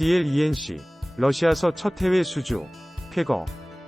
DLENC, 러시아서 첫 해외 수주, 쾌거.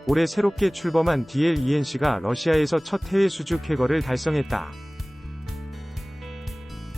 올해 새롭게 출범한 DLENC가 러시아에서 첫 해외 수주 쾌거를 달성했다.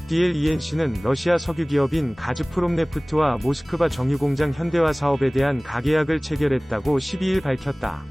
DLENC는 러시아 석유 기업인 가즈프롬네프트와 모스크바 정유공장 현대화 사업에 대한 가계약을 체결했다고 12일 밝혔다.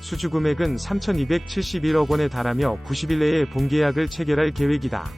수주 금액은 3,271억 원에 달하며 90일 내에 본계약을 체결할 계획이다.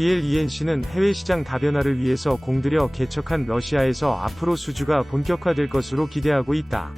DLENC는 해외 시장 다변화를 위해서 공들여 개척한 러시아에서 앞으로 수주가 본격화될 것으로 기대하고 있다.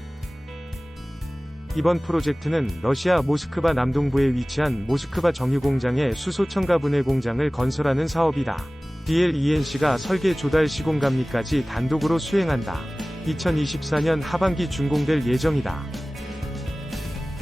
이번 프로젝트는 러시아 모스크바 남동부에 위치한 모스크바 정유공장의 수소 첨가 분해 공장을 건설하는 사업이다. DLENC가 설계 조달 시공 감리까지 단독으로 수행한다. 2024년 하반기 준공될 예정이다.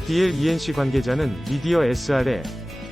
DLENC 관계자는 미디어 SR에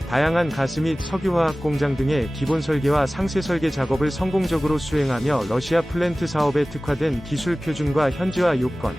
다양한 가스 및 석유화학 공장 등의 기본 설계와 상세 설계 작업을 성공적으로 수행하며 러시아 플랜트 사업에 특화된 기술 표준과 현지화 요건,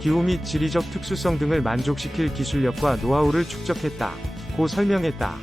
기후 및 지리적 특수성 등을 만족시킬 기술력과 노하우를 축적했다. 고 설명했다.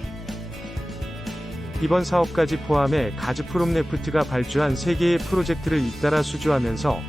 이번 사업까지 포함해 가즈프롬네프트가 발주한 3개의 프로젝트를 잇따라 수주하면서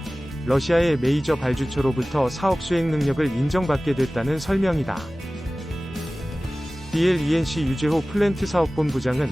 러시아의 메이저 발주처로부터 사업 수행 능력을 인정받게 됐다는 설명이다. DLENC 유재호 플랜트 사업본부장은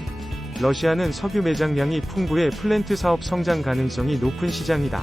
러시아는 석유 매장량이 풍부해 플랜트 사업 성장 가능성이 높은 시장이다.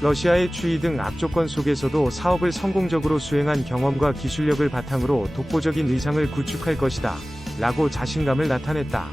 러시아의 추이 등 악조건 속에서도 사업을 성공적으로 수행한 경험과 기술력을 바탕으로 독보적인 의상을 구축할 것이다. 라고 자신감을 나타냈다.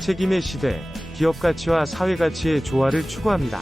책임의 시대, 기업 가치와 사회 가치의 조화를 추구합니다.